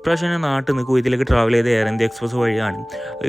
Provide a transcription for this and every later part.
ഇപ്രാവശ്യം ഞാൻ നാട്ടിൽ നിന്ന് കുവൈത്തിലേക്ക് ട്രാവൽ ചെയ്ത് എയർ ഇന്ത്യ എക്സ്പ്രസ് വഴിയാണ്.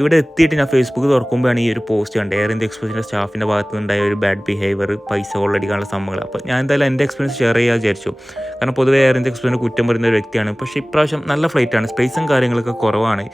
ഇവിടെ എത്തിയിട്ട് ഞാൻ ഫേസ്ബുക്ക് തുറക്കുമ്പോഴാണ് ഈ ഒരു പോസ്റ്റ് കണ്ടത്. എയർ ഇന്ത്യ എക്സ്പ്രസിന്റെ സ്റ്റാഫിന്റെ ഭാഗത്ത് നിന്നുണ്ടായ ഒരു ബാഡ് ബിഹേവിയർ പൈസ കൊള്ളടിക്കാനുള്ള സംഭവങ്ങൾ. അപ്പോൾ ഞാൻ എന്തായാലും എന്റെ എക്സ്പീരിയൻസ് ഷെയർ ചെയ്യാൻ വിചാരിച്ചു. കാരണം പൊതുവേ എയർ ഇന്ത്യ എക്സ്പ്രസിന് കുറ്റം പറയുന്ന ഒരു വ്യക്തിയാണ്. പക്ഷേ ഇപ്രാവശ്യം നല്ല ഫ്ലൈറ്റാണ് സ്പേസും കാര്യങ്ങളൊക്കെ കുറവാണ്.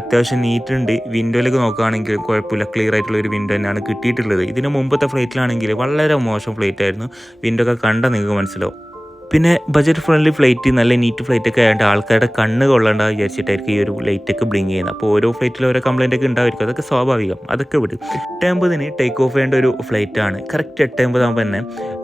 അത്യാവശ്യം നീറ്റുണ്ട് വിൻഡോയിലേക്ക് നോക്കുകയാണെങ്കിൽ കുഴപ്പമില്ല. ക്ലിയർ ആയിട്ടുള്ള ഒരു വിൻഡോ തന്നെയാണ് കിട്ടിയിട്ടുള്ളത്. ഇതിന് മുമ്പത്തെ ഫ്ലൈറ്റിലാണെങ്കിൽ വളരെ മോശം ഫ്ലൈറ്റ് ആയിരുന്നു. വിൻഡോ ഒക്കെ കണ്ടാൽ നിങ്ങൾക്ക് മനസ്സിലാവും. പിന്നെ ബജറ്റ് ഫ്രണ്ട്ലി ഫ്ലൈറ്റ് നല്ല നീറ്റ് ഫ്ലൈറ്റ് ഒക്കെ ആയതുകൊണ്ട് ആൾക്കാരുടെ കണ്ണ് കൊള്ളണ്ട വിചാരിച്ചിട്ടായിരിക്കും ഈ ഒരു ലൈറ്റ് ഒക്കെ ബ്ലിങ് ചെയ്യുന്നത് അപ്പോൾ ഓരോ ഫ്ലൈറ്റിലും ഓരോ കംപ്ലൈന്റ് ഒക്കെ ഉണ്ടായിരിക്കും അതൊക്കെ സ്വാഭാവികം. അതൊക്കെ വിടും. എട്ടാമ്പതിന് ടേക്ക് ഓഫ് ചെയ്യേണ്ട ഒരു ഫ്ലൈറ്റ് ആണ്. കറക്റ്റ് എട്ടമ്പതാകുമ്പോൾ തന്നെ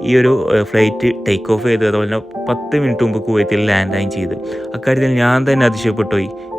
ഈ ഒരു ഫ്ലൈറ്റ് ടേക്ക് ഓഫ് ചെയ്ത് അതുപോലെ തന്നെ പത്ത് മിനിറ്റ് മുമ്പ് കുവൈത്തിൽ ലാൻഡ് ആയി ചെയ്ത്. അക്കാര്യത്തിൽ ഞാൻ തന്നെ അതിശയപ്പെട്ടു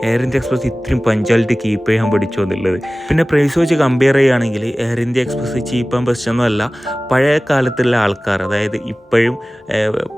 എയർ ഇന്ത്യ എക്സ്പ്രസ് ഇത്രയും പഞ്ചാലിറ്റി കീപ്പ് ചെയ്യാൻ പഠിച്ചു എന്നുള്ളത്. പിന്നെ പ്രൈസ് വെച്ച് കമ്പയർ ചെയ്യുകയാണെങ്കിൽ Air India Express cheap and best ഒന്നുമല്ല പഴയ കാലത്തുള്ള ആൾക്കാർ അതായത് ഇപ്പോഴും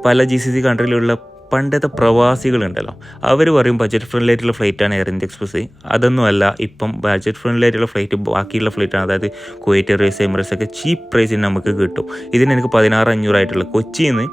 പല ജി സി സി കൺട്രിയിലുള്ള പണ്ടത്തെ പ്രവാസികളുണ്ടല്ലോ. അവർ പറയും ബജറ്റ് ഫ്രണ്ട്ലി ആയിട്ടുള്ള ഫ്ലൈറ്റാണ് എയർ ഇന്ത്യ എക്സ്പ്രസ് അതൊന്നുമല്ല ഇപ്പം ബജറ്റ് ഫ്രണ്ട്ലി ആയിട്ടുള്ള ഫ്ലൈറ്റ് ബാക്കിയുള്ള ഫ്ലൈറ്റാണ് അതായത് കുവൈറ്റ് എയർവേസ് എമിറേറ്റ്സ് ഒക്കെ ചീപ്പ് പ്രൈസിന് നമുക്ക് കിട്ടും. ഇതിന് എനിക്ക് പതിനാറ് അഞ്ഞൂറായിട്ടുള്ളൂ കൊച്ചിയിൽ നിന്ന്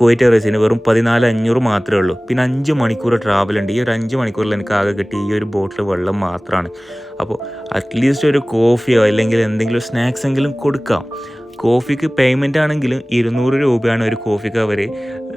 കുവൈറ്റ് എയർവേസിന് വെറും പതിനാല് അഞ്ഞൂറ് മാത്രമേ ഉള്ളൂ. പിന്നെ അഞ്ച് മണിക്കൂർ ട്രാവൽ ഉണ്ട്. ഈ ഒരു അഞ്ച് മണിക്കൂറിൽ എനിക്ക് ആകെ കിട്ടി ഈ ഒരു ബോട്ടിൽ വെള്ളം മാത്രമാണ്. അപ്പോൾ അറ്റ്ലീസ്റ്റ് ഒരു കോഫിയോ അല്ലെങ്കിൽ എന്തെങ്കിലും സ്നാക്സ് എങ്കിലും കൊടുക്കാം. കോഫിക്ക് പേയ്മെന്റ് ആണെങ്കിലും ഇരുന്നൂറ് രൂപയാണ് ഒരു കോഫിക്ക് അവർ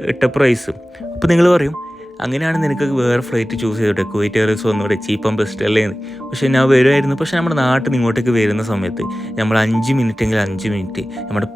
ഇട്ട പ്രൈസ് അപ്പോൾ നിങ്ങൾ പറയും അങ്ങനെയാണ് നിനക്ക് വേറെ ഫ്ലൈറ്റ് ചൂസ് ചെയ്തോട്ടെ കുവൈറ്റ് എയർവേസ് ഒന്നുകൂടെ ചീപ്പ് ആൻഡ് ബെസ്റ്റ് അല്ലേ? പക്ഷേ ഞാൻ വരുമായിരുന്നു പക്ഷേ നമ്മുടെ നാട്ടിൽ നിന്ന് ഇങ്ങോട്ടേക്ക് വരുന്ന സമയത്ത് നമ്മൾ അഞ്ച് മിനിറ്റ് എങ്കിൽ അഞ്ച് മിനിറ്റ് നമ്മുടെ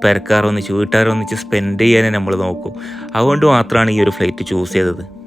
വീട്ടുകാർ ഒന്നിച്ച് സ്പെൻഡ് ചെയ്യാനേ നമ്മൾ നോക്കും. അതുകൊണ്ട് മാത്രമാണ് ഈ ഒരു ഫ്ലൈറ്റ് ചൂസ് ചെയ്തത്.